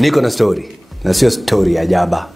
niko na story na sio story ya jaba.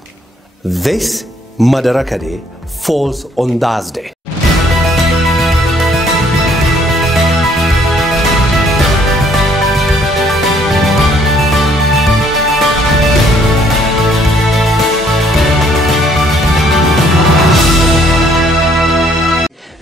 This madaraka day falls on thursday.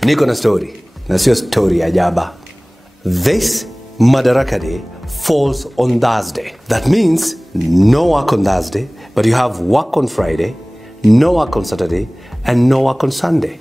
Niko na story na sio story ya jaba. This madaraka day falls on thursday. That means no work on thursday but you have work on friday no work on saturday and no work on sunday.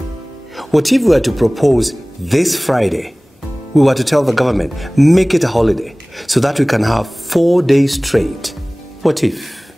What if we were to propose this friday? We were to tell the government make it a holiday so that we can have four days straight. What if?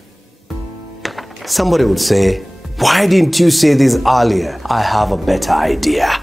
Somebody would say why didn't you say this earlier? I have a better idea.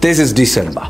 This is December.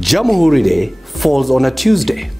Jamhuri Day falls on a Tuesday.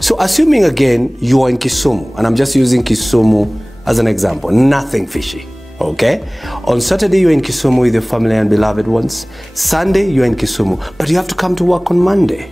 So assuming again you are in Kisumu, and I'm just using Kisumu as an example, nothing fishy. Okay? On Saturday you're in Kisumu with your family and beloved ones. Sunday you're in Kisumu, but you have to come to work on Monday.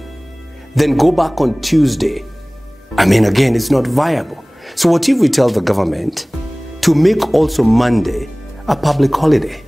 Then go back on Tuesday. I mean again, it's not viable. So what if we tell the government to make also Monday a public holiday?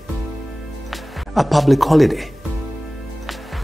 A public holiday.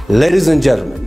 Ladies and gentlemen,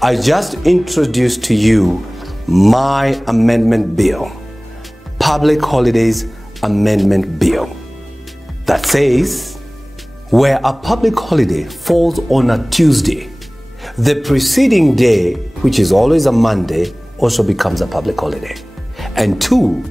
I just introduced to you my amendment bill, Public Holidays Amendment Bill, that says where a public holiday falls on a Tuesday, the preceding day, which is always a Monday, also becomes a public holiday. And two,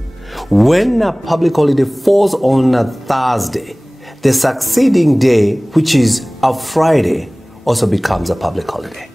when a public holiday falls on a Thursday, the succeeding day, which is a Friday, also becomes a public holiday.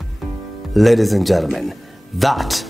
Ladies and gentlemen, that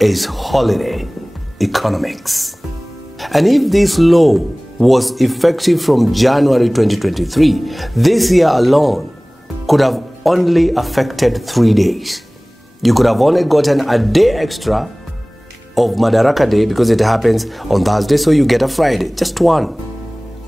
is holiday economics. And if this law was effective from January 2023, this year alone could have only affected three days. You could have only gotten a day extra of Madaraka Day because it happens on Thursday, so you get a Friday, just one.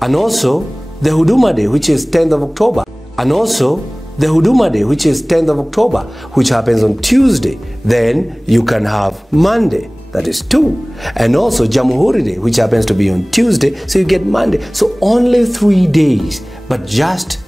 And also the Huduma Day, which is 10th of October. And also the Huduma Day, which is 10th of October, which happens on Tuesday. Then you can have Monday, that is two. And also Jamhuri Day, which happens to be on Tuesday, so you get Monday. So only three days. But just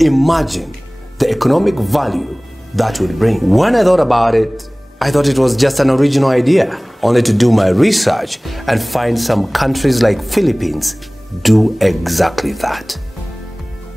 imagine the economic value that would bring. When I thought about it, I thought it was just an original idea, only to do my research and find some countries like Philippines do exactly that.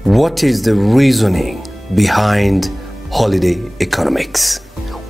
What is the reasoning behind holiday economics?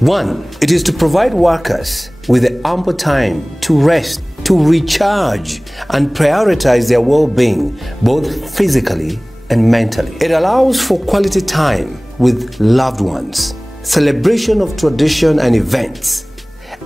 One, it is to provide workers with ample time to rest, to recharge, and prioritize their well being, both physically and mentally. It allows for quality time with loved ones, celebration of tradition and events,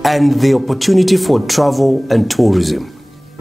and the opportunity for travel and tourism.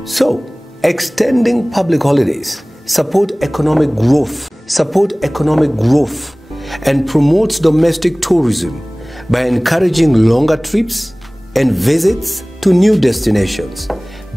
So, extending public holidays support economic growth, support economic growth and promotes domestic tourism by encouraging longer trips and visits to new destinations,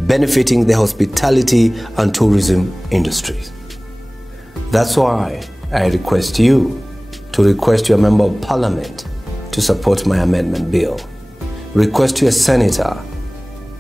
benefiting the hospitality and tourism industries. That's why I request you to request your member of parliament to support my amendment bill. Request your senator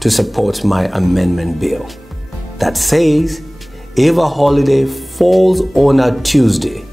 to support my amendment bill that says if a holiday falls on a Tuesday,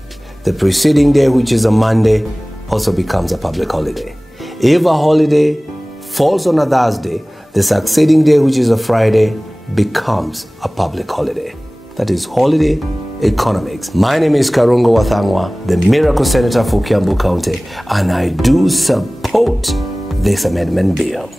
the preceding day, which is a Monday, also becomes a public holiday. If a holiday falls on a Thursday, the succeeding day, which is a Friday, becomes a public holiday. That is holiday economics. My name is Karungo Wathangwa, the Miracle Senator for Kiambu County, and I do support this amendment bill.